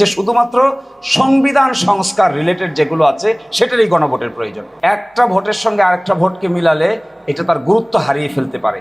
যে শুধুমাত্র সংবিধান সংস্কার রিলেটেড যেগুলো আছে, সেটারই গণভোটের প্রয়োজন। একটা ভোটের সঙ্গে আরেকটা ভোটকে মিলালে এটা তার গুরুত্ব হারিয়ে ফেলতে পারে।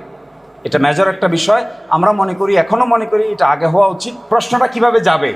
এটা মেজর একটা বিষয়। আমরা মনে করি, এখনও মনে করি এটা আগে হওয়া উচিত। প্রশ্নটা কীভাবে যাবে?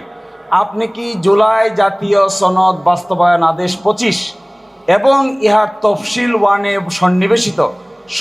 আপনি কি জুলাই জাতীয় সনদ বাস্তবায়ন আদেশ পঁচিশ এবং ইহার তফসিল ওয়ানে সন্নিবেশিত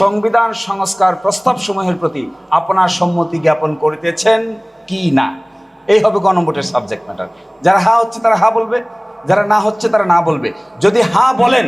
সংবিধান সংস্কার প্রস্তাবসমূহের প্রতি আপনার সম্মতি জ্ঞাপন করিতেছেন কি না? এই হবে গণভোটের সাবজেক্ট ম্যাটার যারা হা হচ্ছে তারা হা বলবে, যারা না হচ্ছে তারা না বলবে। যদি হা বলেন,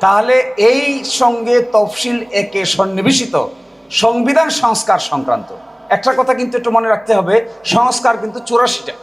তাহলে এই সঙ্গে তফসিল একে সন্নিবেশিত। সংবিধান সংস্কার সংক্রান্ত। একটা কথা কিন্তু একটু মনে রাখতে হবে, সংস্কার কিন্তু চুরাশিটা।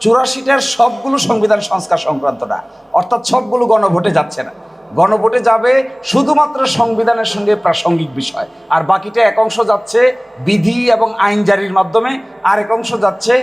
চুরাশিটার সবগুলো সংবিধান সংস্কার সংক্রান্ত না। অর্থাৎ সবগুলো গণভোটে যাচ্ছে না। গণভোটে যাবে শুধুমাত্র সংবিধানের সঙ্গে প্রাসঙ্গিক বিষয়। আর বাকিটা এক অংশ যাচ্ছে বিধি এবং আইন জারির মাধ্যমে আর এক অংশ যাচ্ছে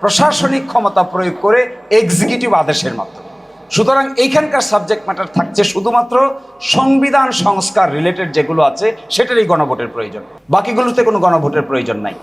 প্রশাসনিক ক্ষমতা প্রয়োগ করে এক্সিকিউটিভ আদেশের মাধ্যমে। সুতরাং এইখানকার সাবজেক্ট ম্যাটার থাকছে শুধুমাত্র সংবিধান সংস্কার রিলেটেড যেগুলো আছে, সেটারই গণভোটের প্রয়োজন। বাকিগুলোতে কোনো গণভোটের প্রয়োজন নাই।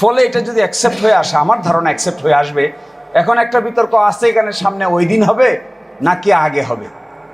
ফলে এটা যদি অ্যাকসেপ্ট হয়ে আসে, আমার ধারণা অ্যাকসেপ্ট হয়ে আসবে, এখন একটা বিতর্ক আছে এখানে সামনে ওই দিন হবে নাকি আগে হবে?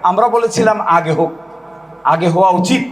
আমরা বলেছিলাম আগে হোক। আগে হওয়া উচিত।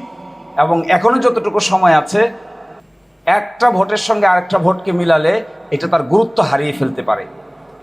এবং এখনও যতটুকু সময় আছে একটা ভোটের সঙ্গে আরেকটা ভোটকে মিলালে এটা তার গুরুত্ব হারিয়ে ফেলতে পারে।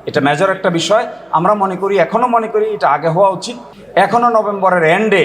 এটা মেজর একটা বিষয়। আমরা মনে করি এখনও মনে করি এটা আগে হওয়া উচিত। এখনও নভেম্বরের এন্ডে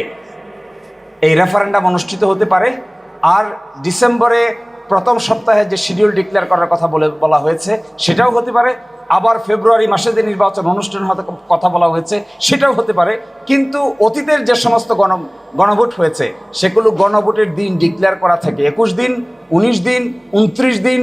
এই রেফারেন্ডাম অনুষ্ঠিত হতে পারে। আর ডিসেম্বরে প্রথম সপ্তাহে যে শিডিউল ডিক্লেয়ার করার কথা বলে বলা হয়েছে, সেটাও হতে পারে। আবার ফেব্রুয়ারি মাসে যে নির্বাচন অনুষ্ঠান হতে কথা বলা হয়েছে, সেটাও হতে পারে। কিন্তু অতীতের যে সমস্ত গণ গণভোট হয়েছে, সেগুলো গণভোটের দিন ডিক্লেয়ার করা থেকে। একুশ দিন, উনিশ দিন, উনত্রিশ দিন,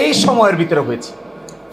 এই সময়ের ভিতরে হয়েছে।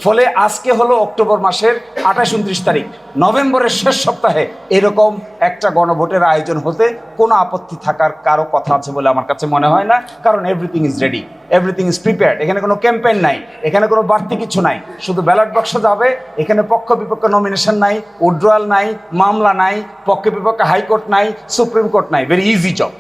ফলে আজকে হলো অক্টোবর মাসের আঠাশ উনত্রিশ তারিখ। নভেম্বরের শেষ সপ্তাহে এরকম একটা গণভোটের আয়োজন হতে কোনো আপত্তি থাকার কারও কথা আছে বলে আমার কাছে মনে হয় না, কারণ everything is ready everything is prepared এখানে কোনো ক্যাম্পেইন নাই, এখানে কোনো বাড়তি কিছু নাই। শুধু ব্যালট বক্স যাবে এখানে পক্ষ বিপক্ষ নমিনেশন নাই উড্রয়াল নাই, মামলা নাই, পক্ষ বিপক্ষে হাইকোর্ট নাই, সুপ্রিম কোর্ট নাই। ভেরি ইজি জব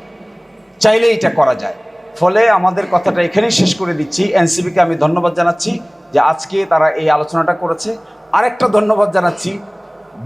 চাইলে এটা করা যায়। ফলে আমাদের কথাটা এখানেই শেষ করে দিচ্ছি। এনসিবিকে আমি ধন্যবাদ জানাচ্ছি। যে আজকে তারা এই আলোচনাটা করেছে। আরেকটা ধন্যবাদ জানাচ্ছি,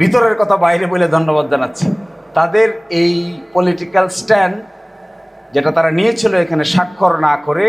ভিতরের কথা বাইরে বলে ধন্যবাদ জানাচ্ছি। তাদের এই পলিটিক্যাল স্ট্যান্ড যেটা তারা নিয়েছিল এখানে স্বাক্ষর না করে,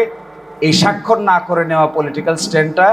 এই স্বাক্ষর না করে নেওয়া পলিটিক্যাল স্ট্যান্ডটা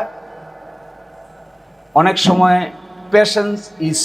অনেক সময় পেশেন্স ইজ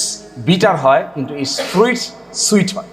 বিটার হয়, কিন্তু ইজ ফ্রুইটস সুইট হয়।